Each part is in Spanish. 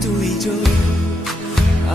tú y yo.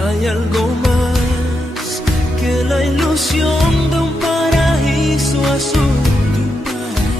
Hay algo más que la ilusión de un paraíso azul.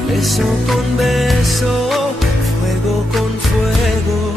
Beso con beso, fuego con fuego,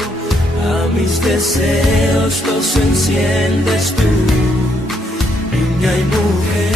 a mis deseos los enciendes tú, niña y mujer,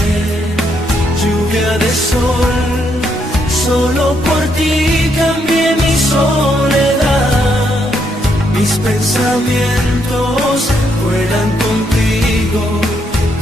pensamientos vuelan contigo,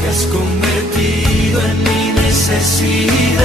te has convertido en mi necesidad.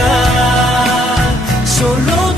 Solo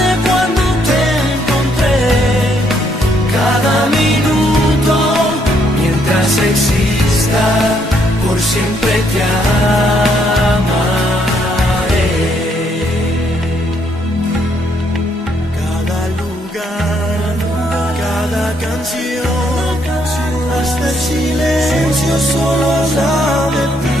solo habla de ti.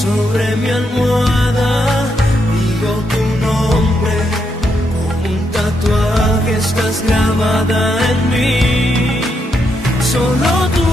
Sobre mi almohada en mí. Solo tú,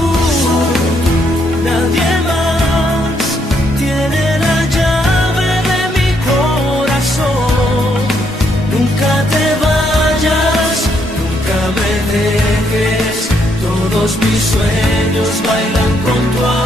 nadie más tiene la llave de mi corazón. Nunca te vayas, nunca me dejes. Todos mis sueños bailan con tu amor.